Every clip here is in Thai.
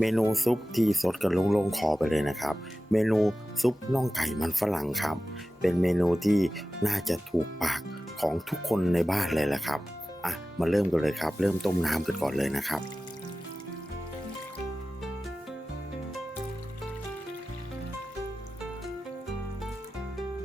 เมนูซุปที่สดกันลงคอไปเลยนะครับ เมนูซุปน่องไก่มันฝรั่งครับ เป็นเมนูที่น่าจะถูกปากของทุกคนในบ้านเลยแหละครับอะมาเริ่มกันเลยครับ เริ่มต้มน้ำกันก่อนเลยนะครับ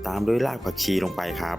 ตามด้วยรากผักชีลงไปครับ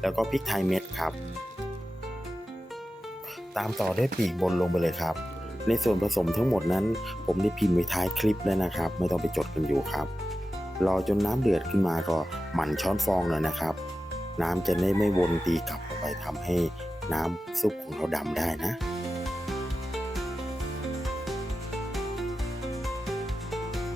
แล้วก็พริกไทยเม็ดครับ ตามต่อด้วยปีกบนลงไปเลยครับ ในส่วนผสมทั้งหมดนั้น ผมได้พิมพ์ไว้ท้ายคลิปแล้วนะครับ ไม่ต้องไปจดกันอยู่ครับ รอจนน้ำเดือดขึ้นมาก็หมั่นช้อนฟองเลยนะครับ น้ำจะได้ไม่วนตีกลับออกไปทำให้น้ำซุปของเราดำได้นะ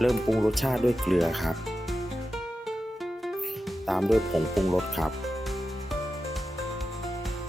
เริ่มปรุงรสชาติด้วยเกลือครับ ตามด้วยผงปรุงรสครับ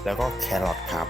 แล้วก็แครอทครับ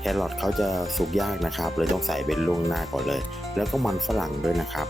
แครอทเขาจะสุกยากนะครับ เลยต้องใส่เป็นล่วงหน้าก่อนเลย แล้วก็มันฝรั่งด้วยนะครับ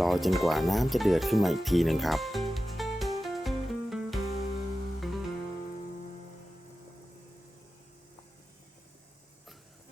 รอจนกว่าน้ำจะเดือดขึ้นมาอีกทีหนึ่งครับ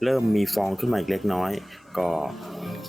เริ่มมีฟองขึ้นมาอีกเล็กน้อย ก็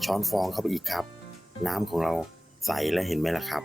ช้อนฟองเข้าไปอีกครับ น้ำของเราใสแล้วเห็นไหมล่ะครับ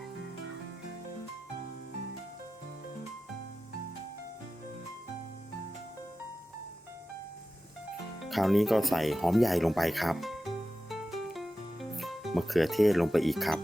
คราวนี้ก็ใส่หอมใหญ่ลงไปครับมะเขือเทศลงไปอีกครับ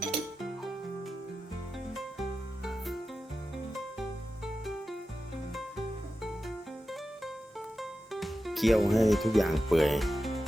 เคี่ยวให้ทุกอย่างเปื่อย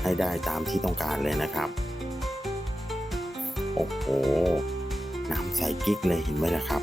ให้ได้ตามที่ต้องการเลยนะครับ โอ้โห น้ำใส่กิ๊กเลยเห็นไหมล่ะครับ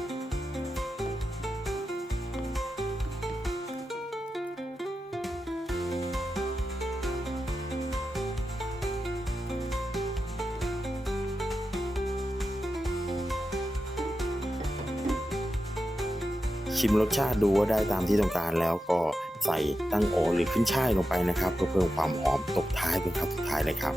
ชิมรสชาติดูว่าได้ตามที่ต้องการแล้วก็ใส่ตั้งโอหรือขึ้นช่ายลงไปนะครับเพื่อเพิ่มความหอมตบท้ายเป็นคำสุดท้ายเลยครับ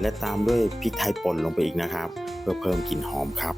และตามด้วยพริกไทยป่นลงไปอีกนะครับ เพื่อเพิ่มกลิ่นหอมครับ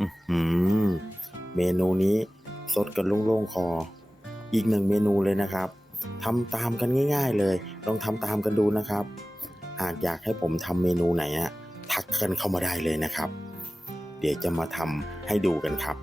อื้อหือเมนูนี้สดกันโล่งๆคอ อีกหนึ่งเมนูเลยนะครับทำตามกันง่าย ๆ เลย ลองทำตามกันดูนะครับ หากอยากให้ผมทำเมนูไหนอะทักกันเข้ามาได้เลยนะครับ เดี๋ยวจะมาทำให้ดูกันครับ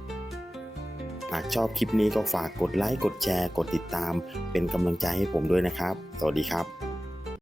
หากชอบคลิปนี้ก็ฝากกดไลค์กดแชร์ กดติดตาม เป็นกำลังใจให้ผมด้วยนะครับ สวัสดีครับ